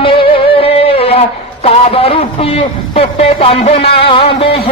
ਮੇਰੇ ਕਾਦਰ ਰੂਪੀ ਟੁੱਟੇ ਕੰਧ ਨਾ ਦਿਸ਼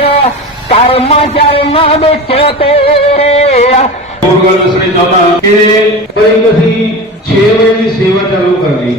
ਕਰਮ ਚਰਮ ਵਿੱਚ ਤੇਰੇ ਹੋਰ ਗੱਲ ਦੱਸਣੀ ਚਾਹੁੰਦਾ ਕਿ ਕਈ ਅਸੀਂ 6 ਵਜੇ ਦੀ ਸੇਵਾ ਚਾਲੂ ਕਰ ਲਈ,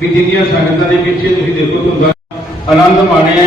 ਵੀ ਜਿੰਨੀਆਂ ਸੰਗਤਾਂ ਦੇ ਪਿੱਛੇ ਤੁਸੀਂ ਦੇਖੋ ਧੁੰਦਾ ਆਨੰਦ ਮਾਣਿਆ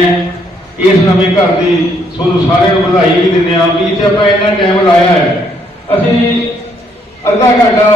ਇਸ ਨਵੇਂ ਘਰ ਦੀ ਤੁਹਾਨੂੰ ਸਾਰਿਆਂ ਨੂੰ ਵਧਾਈ ਵੀ ਦਿੰਦੇ ਆ ਵੀ ਇੱਥੇ ਆਪਾਂ ਇੰਨਾ ਟਾਈਮ ਲਾਇਆ ਹੈ। ਅਸੀਂ ਅੱਧਾ ਘੰਟਾ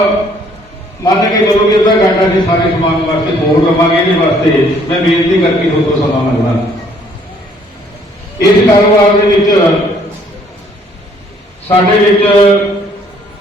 ਮੰਨ ਕੇ ਚਲੋ ਕਿ ਅੱਧਾ ਘੰਟਾ ਅਸੀਂ ਸਾਰੇ ਸਮਾਨ ਵਾਸਤੇ ਹੋਰ ਲਵਾਂਗੇ, ਇਹਦੇ ਵਾਸਤੇ ਮੈਂ ਬੇਨਤੀ ਕਰਕੇ ਤੁਹਾਡੇ ਤੋਂ ਸਮਾਂ ਮੰਗਦਾ। ਇਸ ਕਾਰੋਬਾਰ ਦੇ ਵਿੱਚ ਸਾਡੇ ਵਿੱਚ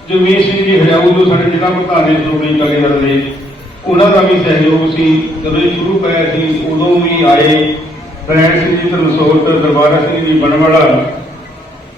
ਜਗਮੀਤ ਸਿੰਘ ਜੀ ਹਰਿਆਊ ਜੋ ਸਾਡੇ ਜ਼ਿਲ੍ਹਾ ਪ੍ਰਧਾਨ ਨੇ ਸ਼੍ਰੋਮਣੀ ਅਕਾਲੀ ਦਲ ਦੇ ਉਹਨਾਂ ਦਾ ਵੀ ਸਹਿਯੋਗ ਸੀ। ਜਦੋਂ ਇਹ ਸ਼ੁਰੂ ਹੋਇਆ ਸੀ, ਉਦੋਂ ਵੀ ਆਏ ਪ੍ਰੈਣ ਸਿੰਘ ਜੀ, ਧਰਮਸੋਤ, ਦਰਬਾਰਾ ਸਿੰਘ ਜੀ ਬਣਵਾੜਾ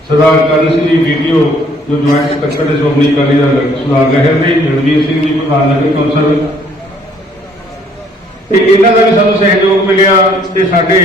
ਸਰਦਾਰ ਕਰਨ ਸਿੰਘ ਜੀ ਵੀਡੀਓ ਜੋ ਜੁਆਇੰਟ ਸਕੱਤਰ ਦੇ ਸ਼੍ਰੋਮਣੀ ਅਕਾਲੀ ਦਲ ਸਰਦਾਰ ਗਹਿਰ ਨੇ ਰਣਵੀਰ ਸਿੰਘ ਜੀ ਪ੍ਰਧਾਨ ਨਗਰ ਕੌਂਸਲ। ਤੇ ਇਹਨਾਂ ਦਾ ਵੀ ਸਾਨੂੰ ਸਹਿਯੋਗ ਮਿਲਿਆ ਤੇ ਸਾਡੇ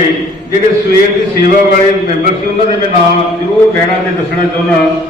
ਜਿਹੜੇ ਸਵੇਰ ਦੀ ਸੇਵਾ ਵਾਲੇ ਮੈਂਬਰ ਸੀ, ਉਹਨਾਂ ਦੇ ਮੈਂ ਨਾਮ ਜ਼ਰੂਰ ਲੈਣਾ ਤੇ ਦੱਸਣਾ ਚਾਹੁੰਦਾ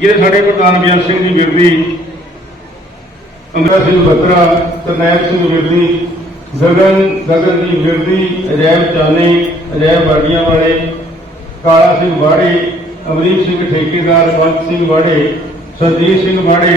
ਜਿਹੜੇ ਸਾਡੇ ਪ੍ਰਧਾਨ ਬਿਆਨ ਸਿੰਘ ਜੀ ਵਿਰਦੀ ਅੰਗਰਾ ਸਿੰਘ ਬੱਤਰਾ ਕਰਨੈਲ ਸਿੰਘ ਵਿਰਦੀ ਗਗਨ ਗਗਨ ਜੀ ਵਿਰਦੀ ਅਜੈਬ ਚਾਨੇ ਰੈਬ ਬਾਡੀਆਂ ਵਾਲੇ, ਕਾਲਾ ਸਿੰਘ ਵਾੜੇ ਅਮਰੀਕ ਸਿੰਘ ਠੇਕੇਦਾਰ ਬੰਤ ਸਿੰਘ ਵਾੜੇ, ਸਰਜੀਤ ਸਿੰਘ ਵਾੜੇ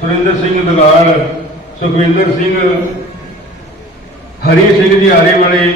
ਸੁਰਿੰਦਰ ਸਿੰਘ ਦਲਾਲ, ਸੁਖਵਿੰਦਰ ਸਿੰਘ, ਹਰੀ ਸਿੰਘ ਜੀ ਆਰੇ ਵਾਲੇ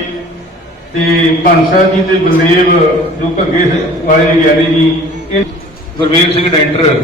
ਤੇ ਭਾਂਸਾ ਜੀ ਤੇ ਬਲਦੇਵ, ਜੋ ਭੱਗੇ ਵਾਲੇ ਨੇ ਗਿਆਨੀ ਜੀ, ਇਹ ਗੁਰਵੇਲ ਸਿੰਘ ਡੈਂਟਰ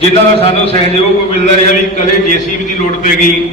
ਜਿਨ੍ਹਾਂ ਦਾ ਸਾਨੂੰ ਸਹਿਯੋਗ ਮਿਲਦਾ ਰਿਹਾ ਵੀ ਕਦੇ ਜੀਸੀਬੀ ਦੀ ਲੋੜ ਪੈ ਗਈ,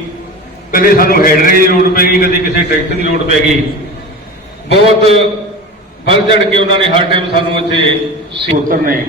ਕਦੇ ਸਾਨੂੰ ਹੈਡਰੇ ਦੀ ਲੋੜ ਪੈ ਗਈ, ਕਦੇ ਕਿਸੇ ਟਰੈਕਟਰ ਦੀ ਲੋੜ ਪੈ ਗਈ। ਬਹੁਤ ਵੱਧ ਚੜ ਕੇ ਉਹਨਾਂ ਨੇ ਹਰ ਟਾਈਮ ਸਾਨੂੰ ਇੱਥੇ ਸੂਤਰ ਨੇ।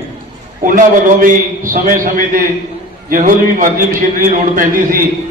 ਉਹਨਾਂ ਵੱਲੋਂ ਵੀ ਸਮੇਂ-ਸਮੇਂ ਤੇ ਜਿਹੋ ਜਿਹੀ ਮਰਜ਼ੀ ਮਸ਼ੀਨਰੀ ਲੋੜ ਪੈਂਦੀ ਸੀ,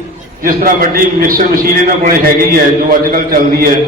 ਜਿਸ ਤਰ੍ਹਾਂ ਵੱਡੀ ਮਿਕਸਰ ਮਸ਼ੀਨ ਇਹਨਾਂ ਕੋਲੇ ਹੈਗੀ ਹੈ, ਜੋ ਅੱਜ ਕੱਲ੍ਹ ਚੱਲਦੀ ਹੈ,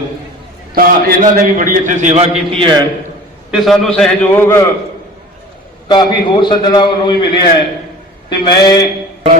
ਤਾਂ ਇਹਨਾਂ ਨੇ ਵੀ ਬੜੀ ਇੱਥੇ ਸੇਵਾ ਕੀਤੀ ਹੈ। ਤੇ ਸਾਨੂੰ ਸਹਿਯੋਗ ਕਾਫੀ ਹੋਰ ਸੱਜਣਾ ਵੱਲੋਂ ਵੀ ਮਿਲਿਆ ਹੈ। ਤੇ ਮੈਂ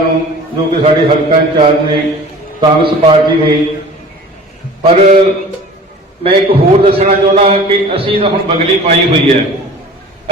ਨੂੰ, ਜੋ ਕਿ ਸਾਡੇ ਹਲਕਾ ਇੰਚਾਰਜ ਨੇ, ਕਾਂਗਰਸ ਪਾਰਟੀ ਦੇ ਪਰ ਮੈਂ ਇੱਕ ਹੋਰ ਦੱਸਣਾ ਚਾਹੁੰਦਾ ਕਿ ਅਸੀਂ ਤਾਂ ਹੁਣ ਬਗਲੀ ਪਾਈ ਹੋਈ ਹੈ।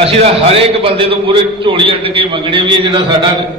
ਅਸੀਂ ਤਾਂ ਹਰ ਇੱਕ ਬੰਦੇ ਤੋਂ ਪੂਰੇ ਝੋਲੀ ਅੱਡ ਕੇ ਮੰਗਣੇ ਵੀ ਇਹ ਜਿਹੜਾ ਸਾਡਾ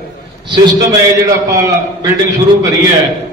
ਸਿਸਟਮ ਹੈ, ਜਿਹੜਾ ਆਪਾਂ ਬਿਲਡਿੰਗ ਸ਼ੁਰੂ ਕਰੀ ਹੈ,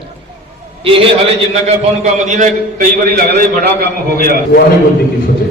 ਇਹ ਹਲੇ ਜਿੰਨਾ ਕੁ ਆਪਾਂ ਨੂੰ ਕੰਮ ਦੀ ਨਾ ਕਈ ਵਾਰੀ ਲੱਗਦਾ ਬੜਾ ਕੰਮ ਹੋ ਗਿਆ। ਵਾਹਿਗੁਰੂ ਜੀ ਕੀ ਫਤਿਹ।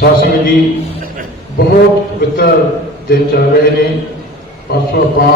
ਸਾਸਨ ਜੀ। ਬਹੁਤ ਪਵਿੱਤਰ ਦਿਨ ਚੱਲ ਰਹੇ ਨੇ। ਪਰਸੋਂ ਆਪਾਂ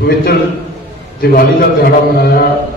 ਪਵਿੱਤਰ ਦੀਵਾਲੀ ਦਾ ਦਿਹਾੜਾ ਮਨਾਇਆ।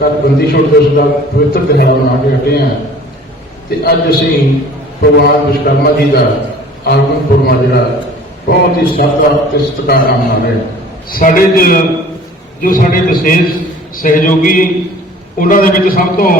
ਕੱਲ ਬੰਦੀ ਛੋੜ ਦਿਵਸ ਦਾ ਪਵਿੱਤਰ ਦਿਹਾੜਾ ਮਨਾ ਕੇ ਹਟੇ ਹਾਂ। ਤੇ ਅੱਜ ਅਸੀਂ ਭਗਵਾਨ ਵਿਸ਼ਵਕਰਮਾ ਜੀ ਦਾ ਆਗਮਨ ਪੁਰਮਾ ਜਿਹੜਾ, ਬਹੁਤ ਹੀ ਸ਼ਰਧਾ ਤੇ ਸਤਿਕਾਰ ਨਾਲ ਮਨਾ ਰਹੇ ਹਾਂ। ਸਾਡੇ ਚ ਜੋ ਸਾਡੇ ਵਿਸ਼ੇਸ਼ ਸਹਿਯੋਗੀ, ਉਹਨਾਂ ਦੇ ਵਿੱਚ ਸਭ ਤੋਂ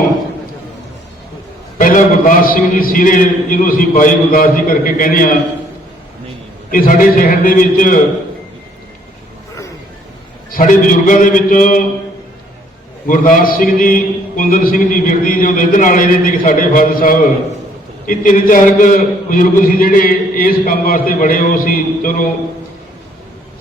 ਪਹਿਲਾ ਗੁਰਦਾਸ ਸਿੰਘ ਜੀ ਸੀਰੇ, ਜਿਹਨੂੰ ਅਸੀਂ ਬਾਈ ਗੁਰਦਾਸ ਜੀ ਕਰਕੇ ਕਹਿੰਦੇ ਆ ਇਹ ਸਾਡੇ ਸ਼ਹਿਰ ਦੇ ਵਿੱਚ, ਸਾਡੇ ਬਜ਼ੁਰਗਾਂ ਦੇ ਵਿੱਚ ਗੁਰਦਾਸ ਸਿੰਘ ਜੀ, ਕੁੰਦਨ ਸਿੰਘ ਜੀ ਗਿਰਦੀ ਜੋ ਨਿੱਧ ਨਾਲੇ ਨੇ ਤੇ ਸਾਡੇ ਫਾਦਰ ਸਾਹਿਬ। ਇਹ ਤਿੰਨ ਚਾਰ ਕੁ ਬਜ਼ੁਰਗ ਸੀ ਜਿਹੜੇ ਇਸ ਕੰਮ ਵਾਸਤੇ ਬੜੇ ਹੋ ਸੀ, ਚਲੋ,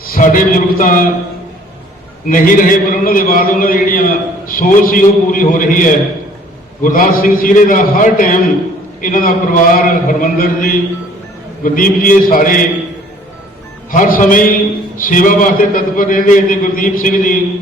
ਸਾਡੇ ਬਜ਼ੁਰਗ ਤਾਂ ਨਹੀਂ ਰਹੇ, ਪਰ ਉਹਨਾਂ ਦੇ ਬਾਅਦ ਉਹਨਾਂ ਦੀ ਜਿਹੜੀਆਂ ਸੋਚ ਸੀ, ਉਹ ਪੂਰੀ ਹੋ ਰਹੀ ਹੈ। ਗੁਰਦਾਸ ਸਿੰਘ ਸੀਰੇ ਦਾ ਹਰ ਟਾਈਮ ਇਹਨਾਂ ਦਾ ਪਰਿਵਾਰ, ਹਰਮੰਦਰ ਜੀ, ਗੁਰਦੀਪ ਜੀ, ਇਹ ਸਾਰੇ ਹਰ ਸਮੇਂ ਸੇਵਾ ਵਾਸਤੇ ਤਤਪਰ ਰਹਿੰਦੇ। ਤੇ ਗੁਰਦੀਪ ਸਿੰਘ ਜੀ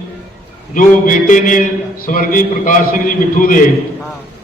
ਜੋ ਬੇਟੇ ਨੇ ਸਵਰਗੀ ਪ੍ਰਕਾਸ਼ ਸਿੰਘ ਜੀ ਮਿੱਠੂ ਦੇ,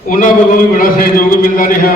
ਉਹਨਾਂ ਵੱਲੋਂ ਵੀ ਬੜਾ ਸਹਿਯੋਗ ਮਿਲਦਾ ਰਿਹਾ।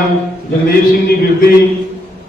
ਜਗਦੀਪ ਸਿੰਘ ਜੀ ਬਿਰਦੀ,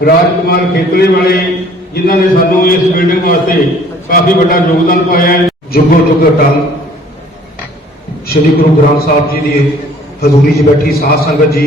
ਰਾਜਕੁਮਾਰ ਖੇਤਲੇ ਵਾਲੇ, ਜਿਨ੍ਹਾਂ ਨੇ ਸਾਨੂੰ ਇਸ ਬਿਲਡਿੰਗ ਵਾਸਤੇ ਕਾਫੀ ਵੱਡਾ ਯੋਗਦਾਨ ਪਾਇਆ ਹੈ। ਜੁਗੋ ਜੁਗ ਟਲ ਸ਼੍ਰੀ ਗੁਰੂ ਗ੍ਰੰਥ ਸਾਹਿਬ ਜੀ ਦੀ ਹਜ਼ੂਰੀ 'ਚ ਬੈਠੀ ਸਾਧ ਸੰਗਤ ਜੀ,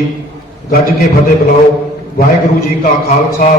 ਗੱਜ ਕੇ ਫਤਿਹ ਬੁਲਾਓ। ਵਾਹਿਗੁਰੂ ਜੀ ਕਾ ਖਾਲਸਾ,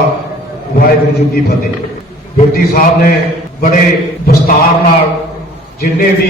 ਵਾਹਿਗੁਰੂ ਜੀ ਕੀ ਫਤਿਹ। ਬਿਰਤੀ ਸਾਹਿਬ ਨੇ ਬੜੇ ਵਿਸਤਾਰ ਨਾਲ ਜਿੰਨੇ ਵੀ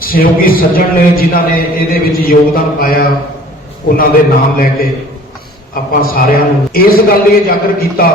ਸਹਿਯੋਗੀ ਸੱਜਣ ਨੇ, ਜਿਨ੍ਹਾਂ ਨੇ ਇਹਦੇ ਵਿੱਚ ਯੋਗਦਾਨ ਪਾਇਆ, ਉਹਨਾਂ ਦੇ ਨਾਮ ਲੈ ਕੇ ਆਪਾਂ ਸਾਰਿਆਂ ਨੂੰ ਇਸ ਗੱਲ ਲਈ ਉਜਾਗਰ ਕੀਤਾ।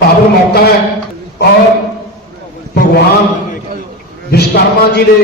ਪਾਵਨ ਮੌਕਾ ਹੈ ਔਰ ਭਗਵਾਨ ਵਿਸ਼ਕਰਮਾ ਜੀ ਦੇ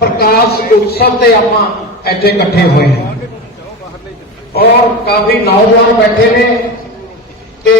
ਪ੍ਰਕਾਸ਼ ਉਤਸਵ ਤੇ ਆਪਾਂ ਇੱਥੇ ਇਕੱਠੇ ਹੋਏ ਹਾਂ। ਔਰ ਕਾਫੀ ਨੌਜਵਾਨ ਬੈਠੇ ਨੇ ਤੇ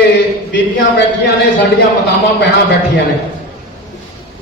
ਬੀਬੀਆਂ ਬੈਠੀਆਂ ਨੇ, ਸਾਡੀਆਂ ਮਾਤਾਵਾਂ, ਭੈਣਾਂ ਬੈਠੀਆਂ ਨੇ।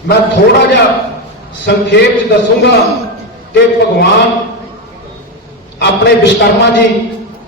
ਮੈਂ ਥੋੜਾ ਜਿਹਾ ਸੰਖੇਪ ਚ ਦੱਸੂਗਾ ਕਿ ਭਗਵਾਨ ਆਪਣੇ ਵਿਸ਼ਕਰਮਾ ਜੀ,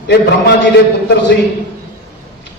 ਇਹ ਬ੍ਰਹਮਾ ਜੀ ਦੇ ਪੁੱਤਰ ਸੀ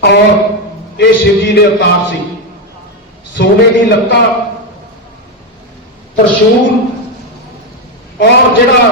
ਔਰ ਇਹ ਸ਼ਿਵ ਜੀ ਦੇ ਅਵਤਾਰ ਸੀ। ਸੋਨੇ ਦੀ ਲੱਤਾਂ, ਤਰਸ਼ੂਲ ਔਰ ਜਿਹੜਾ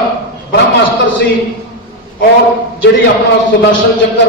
ਬ੍ਰਹਮਾਸਤਰ ਸੀ ਔਰ ਜਿਹੜੀ ਆਪਣਾ ਸੁਦਰਸ਼ਨ ਚੱਕਰ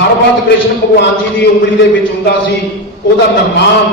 ਹਰ ਵਕਤ ਕ੍ਰਿਸ਼ਨ ਭਗਵਾਨ ਜੀ ਦੀ ਉਂਗਲੀ ਦੇ ਵਿੱਚ ਹੁੰਦਾ ਸੀ, ਉਹਦਾ ਨਿਰਮਾਣ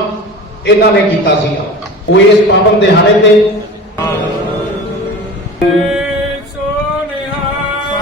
ਇਹਨਾਂ ਨੇ ਕੀਤਾ ਸੀਗਾ। ਉਹ ਇਸ ਪਾਵਨ ਦਿਹਾੜੇ ਤੇ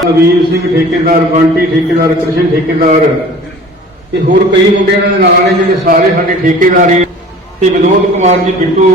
ਨਵੀਰ ਸਿੰਘ ਠੇਕੇਦਾਰ, ਬੰਟੀ ਠੇਕੇਦਾਰ, ਕ੍ਰਿਸ਼ਨ ਠੇਕੇਦਾਰ ਤੇ ਹੋਰ ਕਈ ਮੁੰਡੇ ਇਹਨਾਂ ਦੇ ਨਾਲ ਨੇ ਜਿਹੜੇ ਸਾਰੇ ਸਾਡੇ ਠੇਕੇਦਾਰ ਤੇ ਵਿਨੋਦ ਕੁਮਾਰ ਜੀ ਬਿੱਟੂ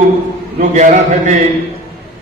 ਜੋ 11 ਸਾਡੇ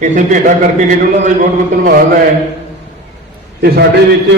ਇੱਥੇ ਭੇਟਾ ਕਰਕੇ ਗਏ ਨੇ, ਉਹਨਾਂ ਦਾ ਵੀ ਬਹੁਤ ਬਹੁਤ ਧੰਨਵਾਦ ਹੈ। ਤੇ ਸਾਡੇ ਵਿੱਚ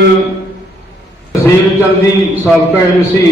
ਸੇਵ ਚੰਦ ਜੀ ਸਾਬਕਾ ਐਮਸੀ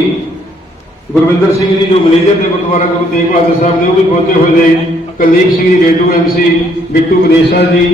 ਗੁਰਵਿੰਦਰ ਸਿੰਘ ਜੀ ਜੋ ਮੈਨੇਜਰ ਨੇ ਗੁਰਦੁਆਰਾ ਗੁਰੂ ਤੇਗ ਬਹਾਦਰ ਸਾਹਿਬ ਦੇ, ਉਹ ਵੀ ਪਹੁੰਚੇ ਹੋਏ ਨੇ। ਕੁਲਦੀਪ ਸਿੰਘ ਜੀ ਰੇਡੂ ਐਮਸੀ ਬਿੱਟੂ ਗਣੇਸ਼ਾ ਜੀ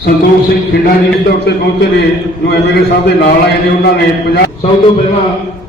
ਸੰਤੋਖ ਸਿੰਘ ਖਿੰਡਾ ਜੀ ਤੌਰ ਤੇ ਪਹੁੰਚੇ ਨੇ ਜੋ ਐਮਐਲਏ ਸਾਹਿਬ ਦੇ ਨਾਲ ਆਏ ਨੇ ਉਹਨਾਂ ਨੇ ਪੰਜਾਬ ਸਭ ਤੋਂ ਪਹਿਲਾਂ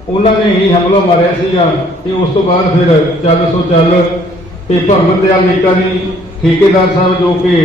ਉਹਨਾਂ ਨੇ ਹੀ ਹਮਲਾ ਮਾਰਿਆ ਸੀਗਾ ਤੇ ਉਸ ਤੋਂ ਬਾਅਦ ਫਿਰ ਚੱਲ ਸੋ ਚੱਲ ਤੇ ਭਰਮਨ ਦਿਆਲ ਨੇਕਾ ਜੀ ਠੇਕੇਦਾਰ ਸਾਹਿਬ ਜੋ ਕਿ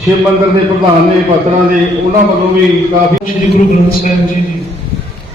ਸ਼ਿਵ ਮੰਦਿਰ ਦੇ ਪ੍ਰਧਾਨ ਨੇ ਪਾਤਰਾਂ ਦੇ ਉਹਨਾਂ ਵੱਲੋਂ ਵੀ ਕਾਫੀ ਸ੍ਰੀ ਗੁਰੂ ਗ੍ਰੰਥ ਸਾਹਿਬ ਜੀ ਦੀ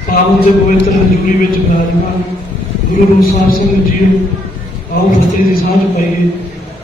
ਪਾਵਨ ਤੇ ਪਵਿੱਤਰ ਹਜ਼ੂਰੀ ਵਿੱਚ ਬਿਰਾਜਮਾਨ ਗੁਰੂ ਰੂਪ ਸਾਹਿਬ ਸਿੰਘ ਜੀ ਆਓ ਫਤਿਹ ਦੀ ਸਾਂਝ ਪਾਈਏ।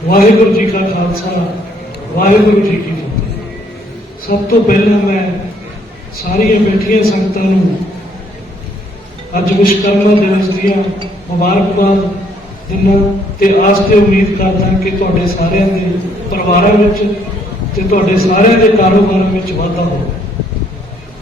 ਵਾਹਿਗੁਰੂ ਜੀ ਕਾ ਖਾਲਸਾ, ਵਾਹਿਗੁਰੂ ਜੀ ਕੀ ਫਤਿਹ। ਸਭ ਤੋਂ ਪਹਿਲਾਂ ਮੈਂ ਸਾਰੀਆਂ ਬੈਠੀਆਂ ਸੰਗਤਾਂ ਨੂੰ ਅੱਜ ਵਿਸ਼ਵਕਰਮਾ ਦਿਵਸ ਦੀਆਂ ਮੁਬਾਰਕਬਾਦ ਦਿਨਾਂ ਤੇ ਆਸ ਤੇ ਉਮੀਦ ਕਰਦਾ ਕਿ ਤੁਹਾਡੇ ਸਾਰਿਆਂ ਦੇ ਪਰਿਵਾਰਾਂ ਵਿੱਚ ਤੇ ਤੁਹਾਡੇ ਸਾਰਿਆਂ ਦੇ ਕਾਰੋਬਾਰਾਂ ਵਿੱਚ ਵਾਧਾ ਹੋਵੇ।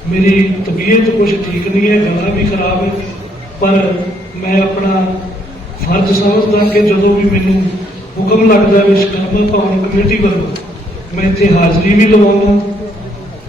ਮੇਰੀ ਤਬੀਅਤ ਕੁਝ ਠੀਕ ਨਹੀਂ ਹੈ, ਗਲਾ ਵੀ ਖਰਾਬ ਹੈ, ਪਰ ਮੈਂ ਆਪਣਾ ਫਰਜ਼ ਸਮਝਦਾ ਕਿ ਜਦੋਂ ਵੀ ਮੈਨੂੰ ਹੁਕਮ ਲੱਗਦਾ ਵਿਸ਼ਵਕਰਮਾ ਭਵਨ ਕਮੇਟੀ ਵੱਲੋਂ। ਮੈਂ ਇੱਥੇ ਹਾਜ਼ਰੀ ਵੀ ਲਵਾਉਣਾ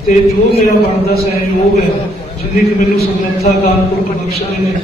ਤੇ ਜੋ ਮੇਰਾ ਬਣਦਾ ਸਹਿਯੋਗ ਹੈ, ਜਿੰਨੀ ਕਿ ਮੈਨੂੰ ਸਮਰੱਥਾ ਕਾਰਪੁਰਖ ਬਖਸ਼ੇ ਨੇ,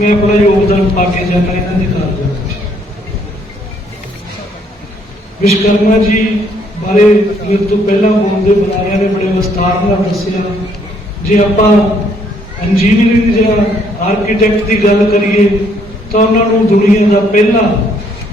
ਮੈਂ ਆਪਣਾ ਯੋਗਦਾਨ ਪਾ ਕੇ ਜਾਣਾ ਇਹਨਾਂ ਦੇ ਕਾਰਜਾਂ ਵਿੱਚ ਵਿਸ਼ਵਕਰਮਾ ਜੀ ਬਾਰੇ ਮੇਰੇ ਤੋਂ ਪਹਿਲਾਂ ਬੋਲਦੇ ਬੁਲਾਰਿਆਂ ਨੇ ਬੜੇ ਵਿਸਤਾਰ ਨਾਲ ਦੱਸਿਆ। ਜੇ ਆਪਾਂ ਇੰਜੀਨੀਅਰਿੰਗ ਜਾਂ ਆਰਕੀਟੈਕਟ ਦੀ ਗੱਲ ਕਰੀਏ, ਤਾਂ ਉਹਨਾਂ ਨੂੰ ਦੁਨੀਆ ਦਾ ਪਹਿਲਾ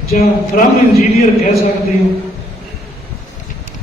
ਜਾਂ ਫਰਮ ਇੰਜੀਨੀਅਰ ਕਹਿ ਸਕਦੇ ਹਾਂ,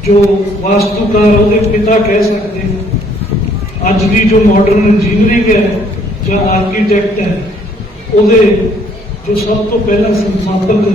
ਜੋ ਵਾਸਤੂਕਾਰ ਉਹਦੇ ਪਿਤਾ ਕਹਿ ਸਕਦੇ ਹਾਂ, ਅੱਜ ਦੀ ਜੋ ਮਾਡਰਨ ਇੰਜੀਨੀਅਰਿੰਗ ਹੈ ਜਾਂ ਆਰਕੀਟੈਕਟ ਹੈ, ਉਹਦੇ ਜੋ ਸਭ ਤੋਂ ਪਹਿਲਾਂ ਸੰਸਥਾਪਕ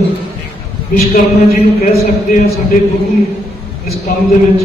ਵਿਸ਼ਵਕਰਮਾ ਜੀ ਨੂੰ ਕਹਿ ਸਕਦੇ ਆ, ਸਾਡੇ ਗੁਰੂ ਨੇ ਇਸ ਕੰਮ ਦੇ ਵਿੱਚ,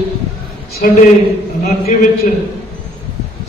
ਸਾਡੇ ਇਲਾਕੇ ਵਿੱਚ,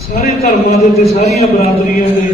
ਸਾਰੇ ਧਰਮਾਂ ਦੇ ਤੇ ਸਾਰੀਆਂ ਬਰਾਦਰੀਆਂ ਦੇ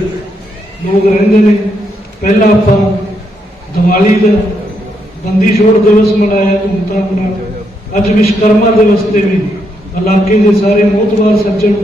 ਲੋਕ ਰਹਿੰਦੇ ਨੇ। ਪਹਿਲਾਂ ਆਪਾਂ ਦੀਵਾਲੀ ਦਾ ਬੰਦੀ ਛੋੜ ਦਿਵਸ ਮਨਾਇਆ, ਧੂਮਧਾਮ ਨਾਲ ਅੱਜ ਵਿਸ਼ਵਕਰਮਾ ਦਿਵਸ ਤੇ ਵੀ ਇਲਾਕੇ ਦੇ ਸਾਰੇ ਮੋਹਤਵਾਰ ਸੱਜਣ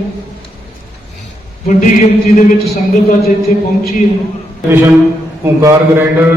ਵੱਡੀ ਗਿਣਤੀ ਦੇ ਵਿੱਚ ਸੰਗਤ ਅੱਜ ਇੱਥੇ ਪਹੁੰਚੀ ਹੈ। Mission Onkar grinder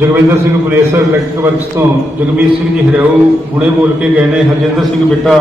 Jagvinder Singh Bulesar electric works ਤੋਂ ਜਗਮੀਤ ਸਿੰਘ ਜੀ ਹਰਿਆਊ ਹੁਣੇ ਬੋਲ ਕੇ ਗਏ ਨੇ। ਹਰਜਿੰਦਰ ਸਿੰਘ ਬਿੱਟਾ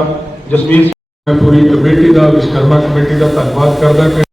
ਜਸਮੀਤ ਮੈਂ ਪੂਰੀ ਕਮੇਟੀ ਦਾ ਵਿਸ਼ਕਰਮਾ ਕਮੇਟੀ ਦਾ ਧੰਨਵਾਦ ਕਰਦਾ ਕਿ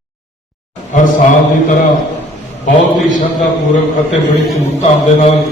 ਹਰ ਸਾਲ ਦੀ ਤਰ੍ਹਾਂ ਬਹੁਤ ਹੀ ਸ਼ਰਧਾ ਪੂਰਵਕ ਅਤੇ ਬੜੀ ਧੂਮਧਾਮ ਦੇ ਨਾਲ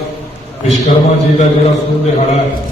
ਵਿਸ਼ਕਰਮਾ ਜੀ ਦਾ ਜਿਹੜਾ ਸੂਰ ਦਿਹਾੜਾ ਹੈ,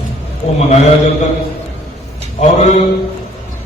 ਉਹ ਮਨਾਇਆ ਜਾਂਦਾ ਔਰ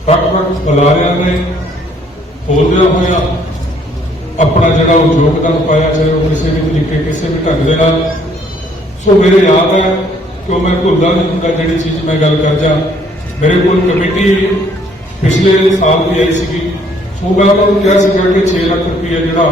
ਵੱਖ-ਵੱਖ ਬੁਲਾਰਿਆਂ ਨੇ ਬੋਲਦਿਆਂ ਹੋਇਆਂ ਆਪਣਾ ਜਿਹੜਾ ਉਹ ਯੋਗਦਾਨ ਪਾਇਆ ਚਾਹੇ ਉਹ ਕਿਸੇ ਵੀ ਤਰੀਕੇ ਕਿਸੇ ਵੀ ਢੰਗ ਦੇ ਨਾਲ। ਸੋ ਮੇਰੇ ਯਾਦ ਹੈ ਕਿ ਮੈਂ ਭੁੱਲਦਾ ਨਹੀਂ ਹੁੰਦਾ ਜਿਹੜੀ ਚੀਜ਼ ਮੈਂ ਗੱਲ ਕਰ ਜਾ। ਮੇਰੇ ਕੋਲ ਕਮੇਟੀ ਪਿਛਲੇ ਸਾਲ ਵੀ ਆਈ ਸੀਗੀ। ਸੋ ਮੈਂ ਉਹਨਾਂ ਨੂੰ ਕਿਹਾ ਸੀਗਾ ਕਿ 6 ਲੱਖ ਰੁਪਏ ਜਿਹੜਾ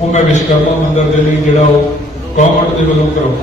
ਉਹ ਮੈਂ ਵਿਸ਼ਵਕਰਮਾ ਮੰਦਰ ਦੇ ਲਈ ਜਿਹੜਾ ਉਹ ਗਵਰਨਮੈਂਟ ਦੇ ਵੱਲੋਂ ਕਰਾਉ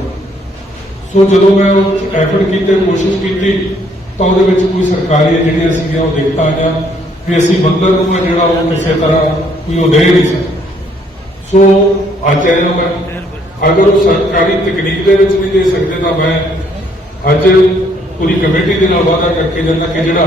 ਸੋ ਜਦੋਂ ਮੈਂ ਉਹ ਐਫਰਟ ਕੀਤੇ, ਕੋਸ਼ਿਸ਼ ਕੀਤੀ, ਤਾਂ ਉਹਦੇ ਵਿੱਚ ਕੋਈ ਸਰਕਾਰੀ ਜਿਹੜੀਆਂ ਸੀਗੀਆਂ, ਉਹ ਦਿੱਕਤਾਂ ਆਈਆਂ ਵੀ ਅਸੀਂ ਮੰਦਿਰ ਨੂੰ ਹੈ ਜਿਹੜਾ ਉਹ ਕਿਸੇ ਤਰ੍ਹਾਂ ਕੋਈ ਉਹ ਦੇ ਨਹੀਂ ਸਕਦਾ। ਸੋ ਅੱਜ ਆਇਆ ਮੈਂ। ਅਗਰ ਉਹ ਸਰਕਾਰੀ ਤਕਨੀਕ ਦੇ ਵਿੱਚ ਨਹੀਂ ਦੇ ਸਕਦੇ, ਤਾਂ ਮੈਂ ਅੱਜ ਪੂਰੀ ਕਮੇਟੀ ਦੇ ਨਾਲ ਵਾਅਦਾ ਕਰਕੇ ਜਾਂਦਾ ਕਿ ਜਿਹੜਾ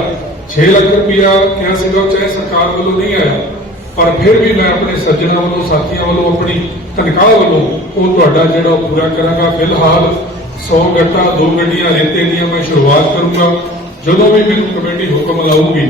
6 ਲੱਖ ਰੁਪਇਆ ਕਿਹਾ ਸੀਗਾ, ਉਹ ਚਾਹੇ ਸਰਕਾਰ ਵੱਲੋਂ ਨਹੀਂ ਆਇਆ ਪਰ ਫਿਰ ਵੀ ਮੈਂ ਆਪਣੇ ਸੱਜਣਾ ਵੱਲੋਂ, ਸਾਥੀਆਂ ਵੱਲੋਂ, ਆਪਣੀ ਤਨਖਾਹ ਵੱਲੋਂ ਉਹ ਤੁਹਾਡਾ ਜਿਹੜਾ ਪੂਰਾ ਕਰਾਂਗਾ। ਫਿਲਹਾਲ 100 ਗੱਟਾ, ਦੋ ਗੱਡੀਆਂ, ਰੇਤੇ ਦੀਆਂ ਮੈਂ ਸ਼ੁਰੂਆਤ ਕਰੂੰਗਾ। ਜਦੋਂ ਵੀ ਮੈਨੂੰ ਕਮੇਟੀ ਹੁਕਮ ਲਾਊਗੀ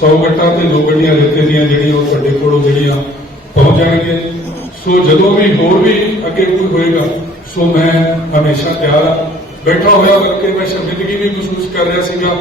100 ਗੱਟਾ ਤੇ ਦੋ ਗੱਡੀਆਂ, ਰੇਤੇ ਦੀਆਂ ਜਿਹੜੀਆਂ ਉਹ ਤੁਹਾਡੇ ਕੋਲੋਂ ਜਿਹੜੀਆਂ ਪਹੁੰਚ ਜਾਣਗੀਆਂ। ਸੋ ਜਦੋਂ ਵੀ ਹੋਰ ਵੀ ਅੱਗੇ ਕੋਈ ਹੋਏਗਾ, ਸੋ ਮੈਂ ਹਮੇਸ਼ਾ ਤਿਆਰ ਹਾਂ। ਬੈਠਾ ਹੋਇਆ ਕਰਕੇ ਮੈਂ ਸ਼ਰਮਿੰਦਗੀ ਵੀ ਮਹਿਸੂਸ ਕਰ ਰਿਹਾ ਸੀਗਾ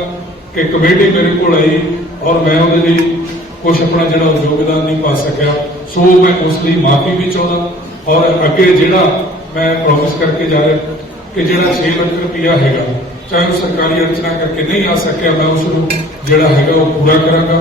ਕਿ ਕਮੇਟੀ ਮੇਰੇ ਕੋਲ ਆਈ ਔਰ ਮੈਂ ਉਹਦੇ ਲਈ ਕੁਝ ਆਪਣਾ ਜਿਹੜਾ ਯੋਗਦਾਨ ਨਹੀਂ ਪਾ ਸਕਿਆ, ਸੋ ਮੈਂ ਉਸ ਲਈ ਮਾਫੀ ਵੀ ਚਾਹੁੰਦਾ ਔਰ ਅੱਗੇ ਜਿਹੜਾ ਮੈਂ ਪ੍ਰੋਮਿਸ ਕਰਕੇ ਜਾ ਰਿਹਾ ਕਿ ਜਿਹੜਾ 6 ਲੱਖ ਰੁਪਇਆ ਹੈਗਾ, ਚਾਹੇ ਉਹ ਸਰਕਾਰੀ ਅਰਚਨਾ ਕਰਕੇ ਨਹੀਂ ਆ ਸਕਿਆ, ਮੈਂ ਉਸ ਨੂੰ ਜਿਹੜਾ ਹੈਗਾ ਉਹ ਪੂਰਾ ਕਰਾਂਗਾ।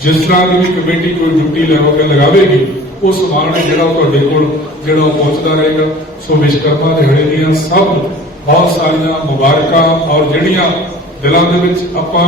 ਜਿਸ ਤਰ੍ਹਾਂ ਦੀ ਵੀ ਕਮੇਟੀ ਕੋਈ ਡਿਊਟੀ ਲੈਵੋ ਲਗਾਵੇਗੀ, ਉਹ ਸਮਾਨ ਜਿਹੜਾ ਉਹ ਤੁਹਾਡੇ ਕੋਲ, ਜਿਹੜਾ ਉਹ ਪਹੁੰਚਦਾ ਰਹੇਗਾ। ਸੋ ਵਿਸ਼ਕਰਮਾ ਦਿਹਾੜੇ ਦੀਆਂ ਸਭ ਬਹੁਤ ਸਾਰੀਆਂ ਮੁਬਾਰਕਾਂ ਔਰ ਜਿਹੜੀਆਂ ਦਿਲਾਂ ਦੇ ਵਿੱਚ ਆਪਾਂ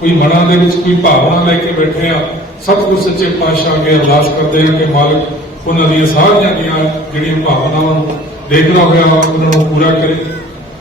ਕੋਈ ਮਨਾਂ ਦੇ ਵਿੱਚ ਕੋਈ ਭਾਵਨਾ ਲੈ ਕੇ ਬੈਠੇ ਆ ਸਤਿਗੁਰ ਸੱਚੇ ਪਾਤਸ਼ਾਹ ਅੱਗੇ ਅਰਦਾਸ ਕਰਦੇ ਹਾਂ ਕਿ ਮਾਲਕ ਉਹਨਾਂ ਦੀਆਂ ਸਾਰੀਆਂ ਦੀਆਂ ਜਿਹੜੀਆਂ ਭਾਵਨਾਵਾਂ ਨੂੰ ਦੇਖਦਾ ਹੋਇਆ ਉਹਨਾਂ ਨੂੰ ਪੂਰਾ ਕਰੇ।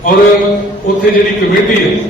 ਔਰ ਉੱਥੇ ਜਿਹੜੀ ਕਮੇਟੀ ਹੈ,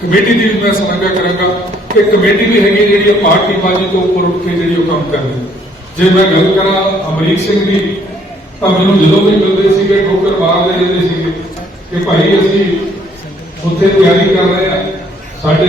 ਕਮੇਟੀ ਦੀ ਮੈਂ ਸ਼ਲਾਘਾ ਕਰਾਂਗਾ ਕਿ ਕਮੇਟੀ ਵੀ ਹੈਗੀ ਹੈ ਜਿਹੜੀ ਪਾਰਟੀ ਬਾਜੀ ਤੋਂ ਉੱਪਰ ਉੱਠ ਕੇ ਜਿਹੜੀ ਉਹ ਕੰਮ ਕਰਦੀ ਜੇ ਮੈਂ ਗੱਲ ਕਰਾਂ ਅਮਰੀਕ ਸਿੰਘ ਦੀ, ਤਾਂ ਮੈਨੂੰ ਜਦੋਂ ਵੀ ਮਿਲਦੇ ਸੀਗੇ, ਠੋਕਰ ਮਾਰਦੇ ਰਹਿੰਦੇ ਸੀਗੇ ਕਿ ਭਾਈ ਅਸੀਂ ਉੱਥੇ ਤਿਆਰੀ ਕਰ ਰਹੇ ਆ ਸਾਡੇ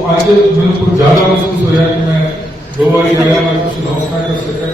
ਵੱਲ ਵੀ ਦੇਖ ਰਹੇ ਸੋ ਅੱਜ ਮੈਨੂੰ ਕੁਝ ਜ਼ਿਆਦਾ ਮਹਿਸੂਸ ਹੋਇਆ ਕਿ ਮੈਂ ਦੋ ਵਾਰੀ ਆਇਆ ਮੈਂ ਕੁਝ ਅਨਾਉਂਸ ਨਾ ਕਰ ਸਕਿਆ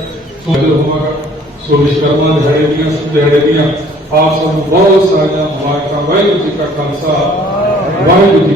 ਸੋ ਹਾਜ਼ਰ ਹੋਵਾਂਗਾ ਸੋ ਵਿਸ਼ਕਰਮਾ ਦਿਹਾੜੇ ਦੀਆਂ ਸੁਭ ਦਿਹਾੜੇ ਦੀਆਂ ਆਪ ਸਭ ਨੂੰ ਬਹੁਤ ਸਾਰੀਆਂ ਮੁਬਾਰਕਾਂ ਵਾਹਿਗੁਰੂ ਜੀ ਕਾ ਖਾਲਸਾ ਵਾਹਿਗੁਰੂ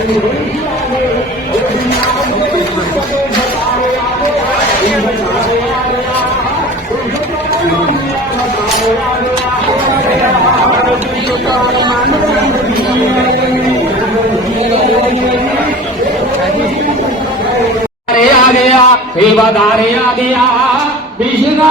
ਜੀ ਕੀ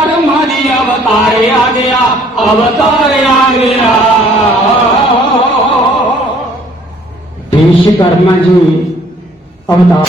ਵਿਸ਼ਨਰ ਮਾਦੀ ਅਵਤਾਰ ਆ ਗਿਆ ਅਵਤਾਰ ਆ ਗਿਆ ਵਿਸ਼ਕਰਮਾ ਜੀ ਅਵਤਾਰ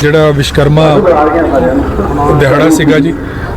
ਜਿਹੜਾ ਵਿਸ਼ਕਰਮਾ ਦਿਹਾੜਾ ਸੀਗਾ ਜੀ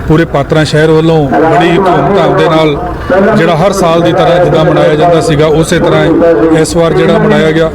ਪੂਰੇ ਪਾਤਰਾ ਸ਼ਹਿਰ ਵੱਲੋਂ ਬੜੀ ਧੂਮਧਾਮ ਦੇ ਨਾਲ ਜਿਹੜਾ ਹਰ ਸਾਲ ਦੀ ਤਰ੍ਹਾਂ ਜਿੱਦਾਂ ਮਨਾਇਆ ਜਾਂਦਾ ਸੀਗਾ, ਉਸੇ ਤਰ੍ਹਾਂ ਇਸ ਵਾਰ ਜਿਹੜਾ ਮਨਾਇਆ ਗਿਆ।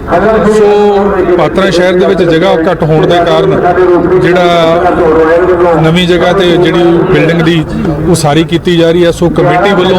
ਸੋ ਪਾਤਰਾ ਸ਼ਹਿਰ ਦੇ ਵਿੱਚ ਜਗ੍ਹਾ ਘੱਟ ਹੋਣ ਦੇ ਕਾਰਨ ਜਿਹੜਾ ਨਵੀਂ ਜਗ੍ਹਾ ਤੇ ਜਿਹੜੀ ਬਿਲਡਿੰਗ ਦੀ ਉਸਾਰੀ ਕੀਤੀ ਜਾ ਰਹੀ ਹੈ, ਸੋ ਕਮੇਟੀ ਵੱਲੋਂ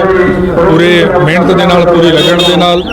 ਪੂਰੇ ਮਿਹਨਤ ਦੇ ਨਾਲ, ਪੂਰੀ ਲਗਨ ਦੇ ਨਾਲ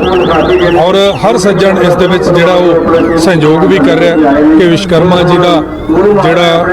ਔਰ ਹਰ ਸੱਜਣ ਇਸ ਦੇ ਵਿੱਚ ਜਿਹੜਾ ਉਹ ਸਹਿਯੋਗ ਵੀ ਕਰ ਰਿਹਾ ਕਿ ਵਿਸ਼ਕਰਮਾ ਜੀ ਦਾ ਜਿਹੜਾ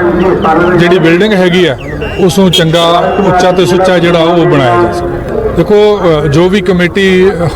ਜਿਹੜੀ ਬਿਲਡਿੰਗ ਹੈਗੀ ਆ ਉਸ ਨੂੰ ਚੰਗਾ, ਉੱਚਾ ਤੇ ਸੁੱਚਾ ਜਿਹੜਾ ਉਹ ਬਣਾਇਆ ਜਾ ਸਕੇ। ਦੇਖੋ ਜੋ ਵੀ ਕਮੇਟੀ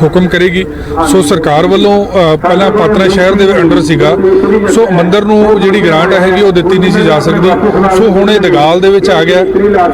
ਹੁਕਮ ਕਰੇਗੀ, ਸੋ ਸਰਕਾਰ ਵੱਲੋਂ ਪਹਿਲਾਂ ਪਾਤਰਾ ਸ਼ਹਿਰ ਦੇ ਅੰਡਰ ਸੀਗਾ, ਸੋ ਮੰਦਰ ਨੂੰ ਜਿਹੜੀ ਗ੍ਰਾਂਟ ਹੈਗੀ, ਉਹ ਦਿੱਤੀ ਨਹੀਂ ਸੀ ਜਾ ਸਕਦੀ। ਸੋ ਹੁਣ ਇਹ ਦਗਾਲ ਦੇ ਵਿੱਚ ਆ ਗਿਆ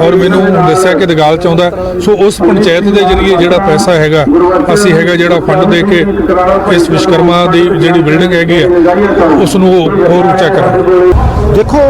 ਔਰ ਮੈਨੂੰ ਦੱਸਿਆ ਕਿ ਦਗਾਲ ਚ ਆਉਂਦਾ। ਸੋ ਉਸ ਪੰਚਾਇਤ ਦੇ ਜਰੀਏ ਜਿਹੜਾ ਪੈਸਾ ਹੈਗਾ, ਅਸੀਂ ਹੈਗਾ ਜਿਹੜਾ ਫੰਡ ਦੇ ਕੇ ਇਸ ਵਿਸ਼ਕਰਮਾ ਦੀ ਜਿਹੜੀ ਬਿਲਡਿੰਗ ਹੈਗੀ ਆ ਉਸ ਨੂੰ ਹੋਰ ਉੱਚਾ ਕਰਾਂਗੇ। ਦੇਖੋ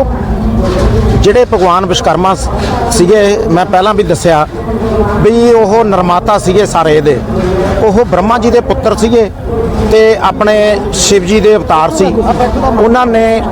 ਜਿਹੜੇ ਭਗਵਾਨ ਵਿਸ਼ਕਰਮਾ ਸੀਗੇ, ਮੈਂ ਪਹਿਲਾਂ ਵੀ ਦੱਸਿਆ ਵੀ ਉਹ ਨਿਰਮਾਤਾ ਸੀਗੇ ਸਾਰੇ ਇਹਦੇ। ਉਹ ਬ੍ਰਹਮਾ ਜੀ ਦੇ ਪੁੱਤਰ ਸੀਗੇ ਤੇ ਆਪਣੇ ਸ਼ਿਵ ਜੀ ਦੇ ਅਵਤਾਰ ਸੀ। ਉਹਨਾਂ ਨੇ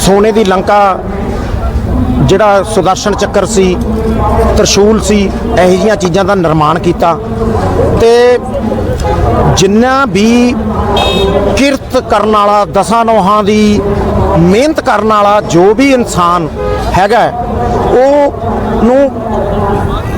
ਸੋਨੇ ਦੀ ਲੰਕਾ ਜਿਹੜਾ ਸੁਦਰਸ਼ਨ ਚੱਕਰ ਸੀ, ਤ੍ਰਿਸ਼ੂਲ ਸੀ, ਇਹੋ ਜਿਹੀਆਂ ਚੀਜ਼ਾਂ ਦਾ ਨਿਰਮਾਣ ਕੀਤਾ। ਤੇ ਜਿੰਨਾ ਵੀ ਕਿਰਤ ਕਰਨ ਵਾਲਾ ਦਸਾਂ ਨੋਹਾਂ ਦੀ ਮਿਹਨਤ ਕਰਨ ਵਾਲਾ ਜੋ ਵੀ ਇਨਸਾਨ ਹੈਗਾ ਹੈ, ਉਹ ਨੂੰ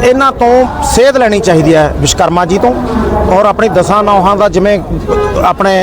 ਇਹਨਾਂ ਤੋਂ ਸੇਧ ਲੈਣੀ ਚਾਹੀਦੀ ਹੈ ਵਿਸ਼ਕਰਮਾ ਜੀ ਤੋਂ ਔਰ ਆਪਣੀ ਦਸਾਂ ਨੌਹਾਂ ਦਾ ਜਿਵੇਂ ਆਪਣੇ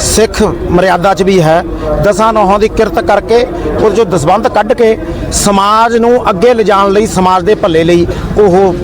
ਸਿੱਖ ਮਰਿਆਦਾ 'ਚ ਵੀ ਹੈ ਦਸਾਂ ਨੌਹਾਂ ਦੀ ਕਿਰਤ ਕਰਕੇ ਉਹ ਜੋ ਦਸਵੰਧ ਕੱਢ ਕੇ ਸਮਾਜ ਨੂੰ ਅੱਗੇ ਲਿਜਾਣ ਲਈ ਸਮਾਜ ਦੇ ਭੱਲੇ ਲਈ ਉਹ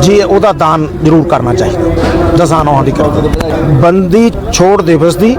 ਜੀ ਉਹਦਾ ਦਾਨ ਜ਼ਰੂਰ ਕਰਨਾ ਚਾਹੀਦਾ ਦਸਾਂ ਨੌਹਾਂ ਦੀ ਕਿਰਤ। ਬੰਦੀ ਛੋੜ ਦਿਵਸ ਦੀ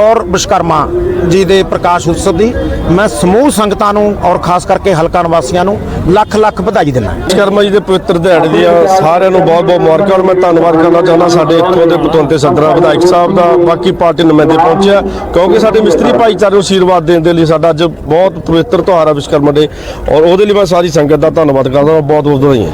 ਔਰ ਵਿਸ਼ਕਰਮਾ ਜੀ ਦੇ ਪ੍ਰਕਾਸ਼ ਉਤਸਵ ਦੀ ਮੈਂ ਸਮੂਹ ਸੰਗਤਾਂ ਨੂੰ ਔਰ ਖਾਸ ਕਰਕੇ ਹਲਕਾ ਨਿਵਾਸੀਆਂ ਨੂੰ ਲੱਖ ਲੱਖ ਵਧਾਈ ਦਿੰਦਾ ਵਿਸ਼ਕਰਮਾ ਜੀ ਦੇ ਪਵਿੱਤਰ ਦਿਹਾੜੇ ਦੀਆਂ ਸਾਰਿਆਂ ਨੂੰ ਬਹੁਤ-ਬਹੁਤ ਮੁਬਾਰਕਾਂ ਔਰ ਮੈਂ ਧੰਨਵਾਦ ਕਰਨਾ ਚਾਹੁੰਦਾ ਸਾਡੇ ਇੱਥੋਂ ਦੇ ਪਤਵੰਤੇ ਸੱਦਰਾ ਵਿਧਾਇਕ ਸਾਹਿਬ ਦਾ ਬਾਕੀ ਪਾਰਟੀ ਨੁਮਾਇੰਦੇ ਪਹੁੰਚਿਆ ਕਿਉਂਕਿ ਸਾਡੇ ਮਿਸਤਰੀ ਭਾਈਚਾਰੇ ਨੂੰ ਆਸ਼ੀਰਵਾਦ ਦੇਣ ਦੇ ਲਈ ਸਾਡਾ ਅੱਜ ਬਹੁਤ ਪਵਿੱਤਰ ਤਿਉਹਾਰ ਹੈ ਵਿਸ਼ਕਰਮਾ ਡੇ ਔਰ ਉਹਦੇ ਲਈ ਮੈਂ ਸਾਰੀ ਸੰਗਤ ਦਾ ਧੰਨਵਾਦ ਕਰਦਾ ਬਹੁਤ ਬਹੁਤ ਵਧਾਈਆਂ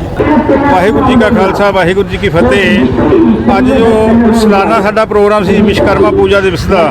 ਵਾਹਿਗੁਰੂ ਜੀ ਜੀ ਕਾ ਖਾਲਸਾ ਵਾਹਿਗੁਰੂ ਜੀ ਕੀ ਫਤਿਹ। ਅੱਜ ਜੋ ਸਾਲਾਨਾ ਸਾਡਾ ਪ੍ਰੋਗਰਾਮ ਸੀ ਵਿਸ਼ਕਰਮਾ ਪੂਜਾ ਦਿਵਸ ਦਾ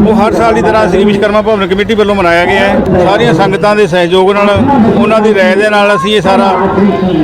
ਉਹ ਹਰ ਸਾਲ ਦੀ ਤਰ੍ਹਾਂ ਸ੍ਰੀ ਵਿਸ਼ਕਰਮਾ ਭਵਨ ਕਮੇਟੀ ਵੱਲੋਂ ਮਨਾਇਆ ਗਿਆ ਹੈ। ਸਾਰੀਆਂ ਸੰਗਤਾਂ ਦੇ ਸਹਿਯੋਗ ਨਾਲ, ਉਹਨਾਂ ਦੀ ਰਾਏ ਦੇ ਨਾਲ ਅਸੀਂ ਇਹ ਸਾਰਾ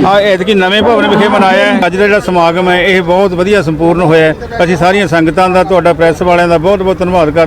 ਆ ਐਤਕੀ ਨਵੇਂ ਭਵਨ ਵਿਖੇ ਮਨਾਇਆ ਹੈ। ਅੱਜ ਦਾ ਜਿਹੜਾ ਸਮਾਗਮ ਹੈ, ਇਹ ਬਹੁਤ ਵਧੀਆ ਸੰਪੂਰਨ ਹੋਇਆ ਹੈ। ਅਸੀਂ ਸਾਰੀਆਂ ਸੰਗਤਾਂ ਦਾ, ਤੁਹਾਡਾ ਪ੍ਰੈਸ ਵਾਲਿਆਂ ਦਾ ਬਹੁਤ ਬਹੁਤ ਧੰਨਵਾਦ ਕਰਦੇ ਹਾਂ।